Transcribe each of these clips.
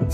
Good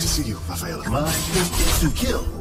to see you, Raphael. My to kill.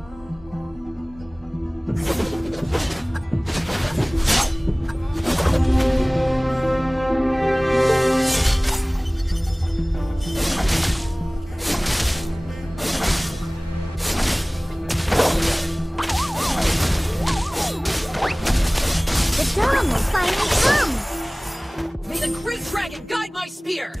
Spear! I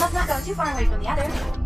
must not go too far away from the others.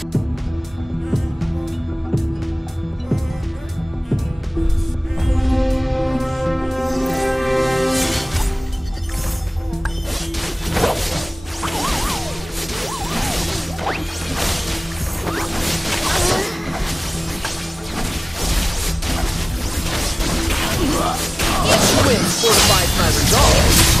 Fortifies my resolve.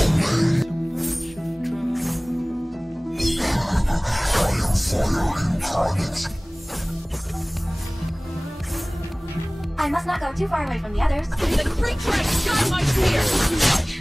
I must not go too far away from the others. The great dragon guide my spear!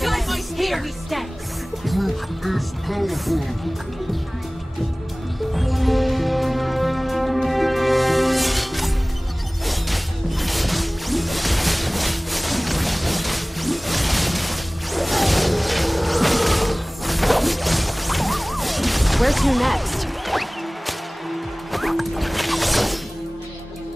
Here we stand. Brook is powerful.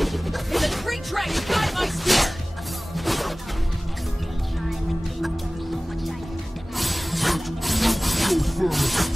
May the great dragon guide my spear. Go first.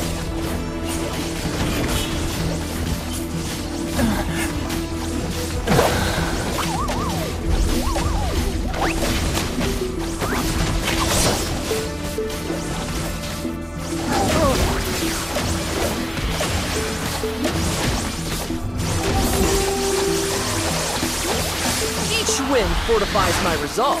My resolve.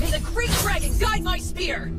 May the great dragon guide my spear.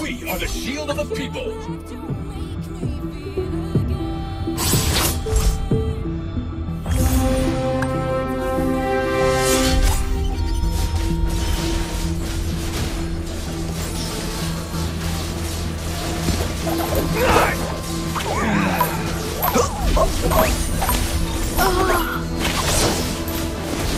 We are the shield of the people.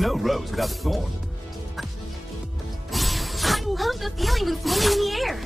No rose without a thorn. I love the feeling when floating in the air.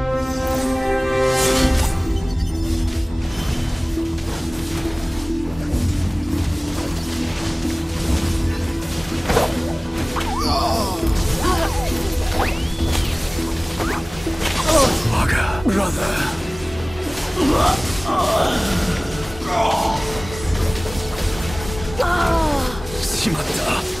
Laga, brother.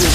The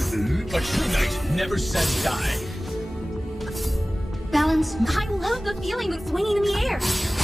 A true knight never says die. Balance. I love the feeling when swinging in the air.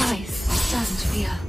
Life doesn't feel.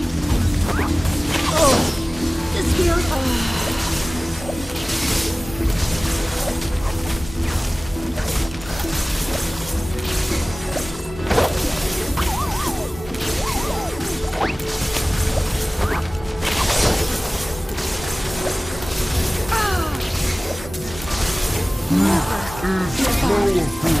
This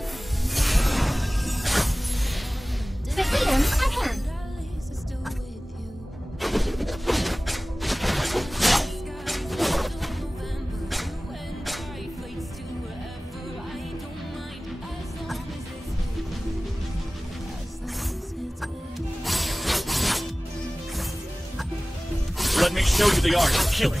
Let me show you the art of killing.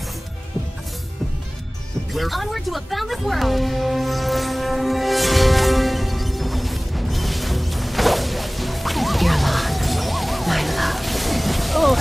Where Onward to a boundless world. My love. Oh.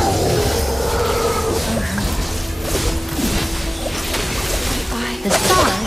The stars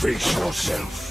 Face yourself.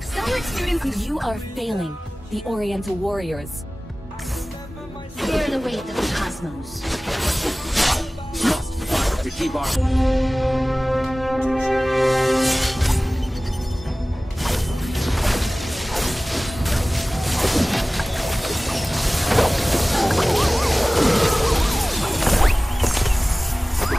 Some experience you are failing. The Oriental Warriors. Bear the weight of the cosmos. Must fight to keep our.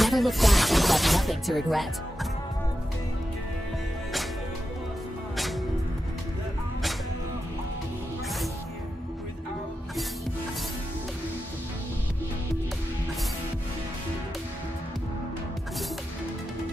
Never look back and have nothing to regret.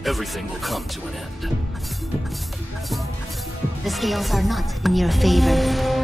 Everything will come to an end. The scales are not in your favor.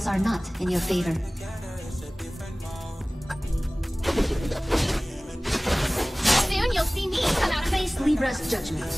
Scales are not in your favor. Soon you'll see me come out of Face Libra's judgment.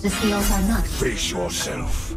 The scales are not. Face yourself.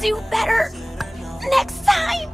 do better next time.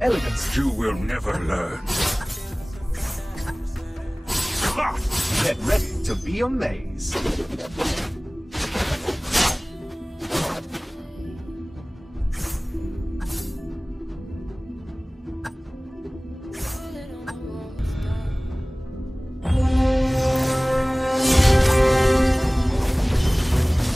elegance. You will never learn. Get ready to be amazed.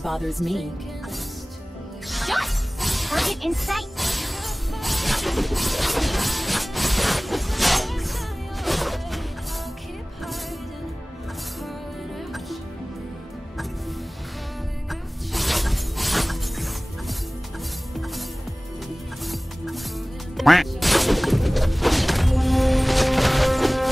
Bothers me. Shot! Target in sight!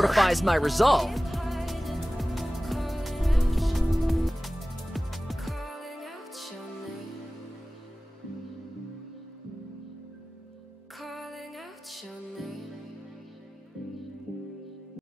Fortifies my resolve.